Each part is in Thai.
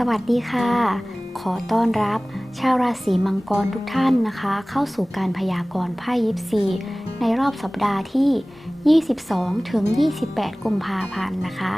สวัสดีค่ะ ขอต้อนรับ ชาวราศีมังกรทุกท่านนะคะ เข้าสู่การพยากรณ์ไพ่ยิปซีในรอบสัปดาห์ที่ 22 ถึง 28 กุมภาพันธ์นะคะ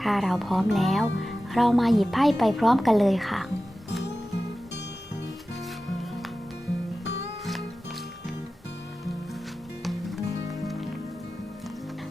ถ้าเราพร้อมแล้ว เรามาหยิบไพ่ไปพร้อมกันเลยค่ะ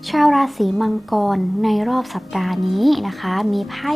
ชาวราศีมังกรในรอบสัปดาห์นี้นะคะ มีไพ่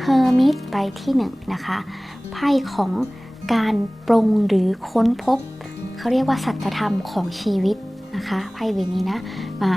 เฮอร์มิตไปที่หนึ่งนะคะไพ่ของการปรงหรือค้นพบ เขาเรียกว่าสัจธรรมของชีวิตนะคะไพ่ใบนี้นะมา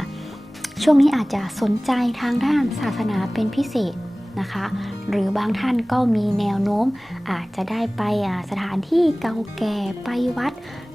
ช่วงนี้อาจจะสนใจทางด้านศาสนาเป็นพิเศษนะคะ หรือบางท่านก็มีแนวโน้ม อาจจะได้ไปสถานที่เก่าแก่ไปวัด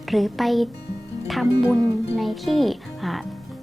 หรือไปทำบุญในที่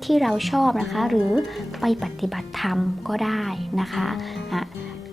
ที่เราชอบนะคะ หรือไปปฏิบัติธรรมก็ได้นะคะ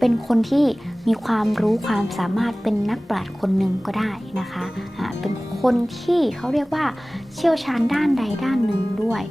เป็นคนที่มีความรู้ความสามารถเป็นนักปราชญ์คนหนึ่งก็ได้นะคะะเป็นคนที่เขาเรียกว่าเชี่ยวชาญด้านใดด้านหนึ่งด้วย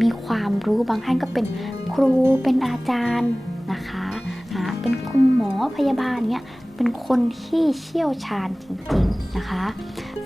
มีความรู้บางท่านก็เป็นครูเป็นอาจารย์นะคะะเป็นคุณหมอพยาบาลเนี่ยเป็นคนที่เชี่ยวชาญจริงๆนะคะ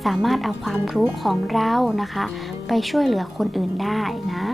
สามารถเอาความรู้ของเรานะคะ ไปช่วยเหลือคนอื่นได้นะ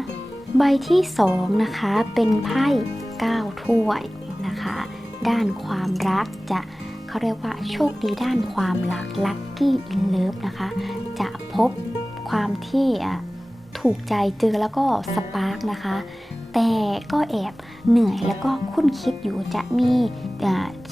ใบที่2นะคะเป็นไพ่9ถ้วยนะคะ ด้านความรักจะเขาเรียกว่าโชคดีด้านความรัก lucky in love นะคะ จะพบความที่ถูกใจเจอแล้วก็สปาร์กนะคะ แต่ก็แอบเหนื่อยแล้วก็คุ้นคิดอยู่จะมี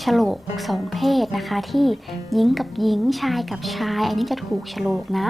ฉลกสองเพศนะคะ ที่หญิงกับหญิงชายกับชาย อันนี้จะถูกฉลกนะ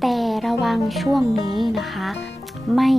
แต่ระวังช่วงนี้นะคะ ไม่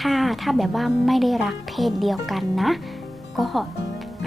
ถ้าถ้าแบบว่าไม่ได้รักเพศเดียวกันนะ ก็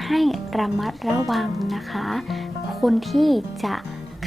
ให้ระมัดระวังนะคะ คนที่จะ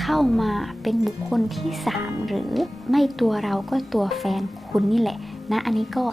เข้ามาเป็นบุคคลที่ 3 หรือไม่ตัวเราก็ตัวแฟนคุณนี่แหละนะ อันนี้ก็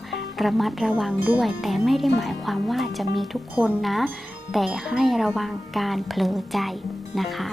ระมัดระวังด้วย แต่ไม่ได้หมายความว่าจะมีทุกคนนะ แต่ให้ระวังการเผลอใจนะคะ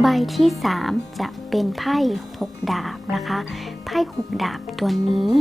ใบที่ 3 จะเป็นไพ่6ดาบนะคะ ไพ่6ดาบตัวนี้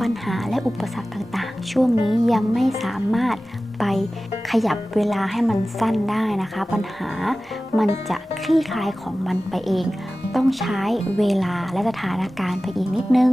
ปัญหาและอุปสรรคต่างๆ ช่วงนี้ยังไม่สามารถไป ขยับเวลาให้มันสั้นได้นะคะ ปัญหามันจะคลี่คลายของมันไปเอง ต้องใช้เวลาและสถานการณ์ไปอีกนิดนึง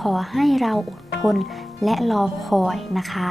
ขอให้เราอดทนและรอคอยนะคะ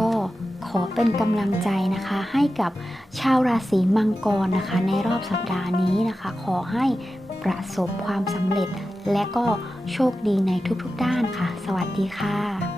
ก็ขอเป็นกำลังใจนะคะ ให้กับชาวราศีมังกรนะคะ ในรอบสัปดาห์นี้นะคะ ขอให้ประสบความสำเร็จ และก็โชคดีในทุกๆด้านค่ะ สวัสดีค่ะ